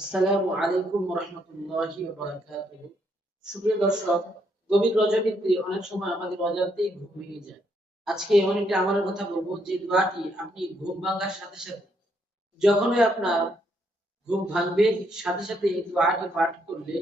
আসসালামু আলাইকুম রহমতুল্লাহি সুপ্রিয় দর্শক, গভীর রজনীতে অনেক সময় আমাদের অজান্তেই ঘুম ভেঙে যায়। আজকে এমন একটি আমলের কথা বলব, যে দোয়াটি আপনি ঘুম ভাঙার সাথে সাথে, যখনই আপনার ঘুম ভাঙবে, সাথে সাথে এই দোয়াটি পাঠ করলে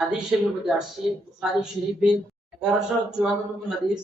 হাদিস শরীফের মধ্যে আসছে, বুখারী শরীফের এগারোশো চুয়ান্ন নম্বর হাদিস।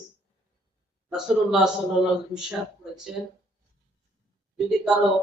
রাসূলুল্লাহ সাল্লাল্লাহু আলাইহি করেছেন যদি কারও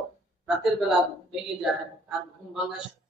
রাতের বেলা ঘুম ভেঙে যায় আর ঘুম সাথে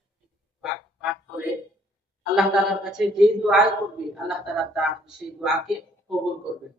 পাঠ করে। আল্লাহ তাআলার কাছে যে দোয়া করবে, আল্লাহ তাআলা তার সেই দোয়াকে কবুল করবেন।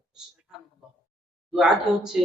দোয়াটি হচ্ছে,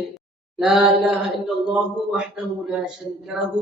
লা ইলাহা ইল্লাল্লাহু ওয়াহদাহু লা শারীকা লাহু,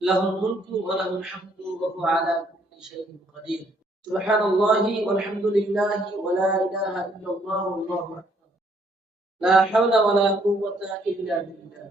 লাহুল মুলকু ওয়া লাহুল হামদু ওয়া হুয়া আলা কুল্লি শাইইন কাদির। সুবহানাল্লাহি ওয়ালহামদুলিল্লাহি ওয়া লা ইলাহা ইল্লাল্লাহু আল্লাহু আকবার। লা হাওলা ওয়া লা কুওয়াতা ইল্লা বিল্লাহ।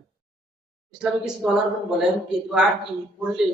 ইসলামিক স্কলারগণ বলেন এই দোয়াটি পড়লে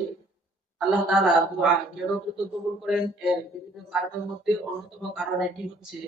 আল্লাহ তাআলা দোয়া কেন দ্রুত কবুল করেন? এর বিভিন্ন কারণের মধ্যে অন্যতম কারণ এটি হচ্ছে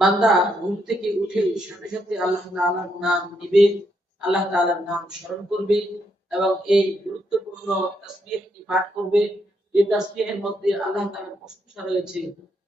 বান্দা ঘুম থেকে উঠে সাথে সাথে আল্লাহ তাআলার নাম নিবে, আল্লাহ তাআলার নাম স্মরণ করবে এবং এই গুরুত্বপূর্ণ তাসবিহটি পাঠ করবে। যে তাসবিহের মধ্যে আল্লাহ তাআলার প্রশংসা রয়েছে।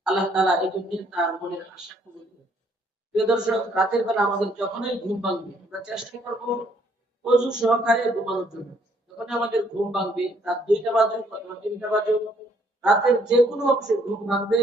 আল্লাহ তাআলা এই জন্য তার মনের আশা কবুল প্রিয় দর্শক, রাতের বেলা আমাদের যখনই ঘুম ভাঙবে, আমরা চেষ্টা করব অজু সহকারে ঘুমানোর জন্য। যখন আমাদের ঘুম ভাঙবে, রাত দুইটা বাজে, অথবা তিনটা বাজে, রাতের যে কোনো অংশে ঘুম ভাঙবে,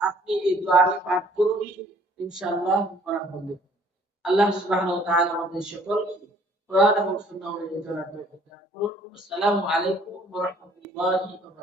আপনি এই দোয়াটি পাঠ করুন, ইনশাআল্লাহ করা হবে। আল্লাহ সুবহানাহু তাআলা আমাদের সকল কোরআন এবং দান করুন। আসসালামু আলাইকুম ওয়া রাহমাতুল্লাহি ওয়া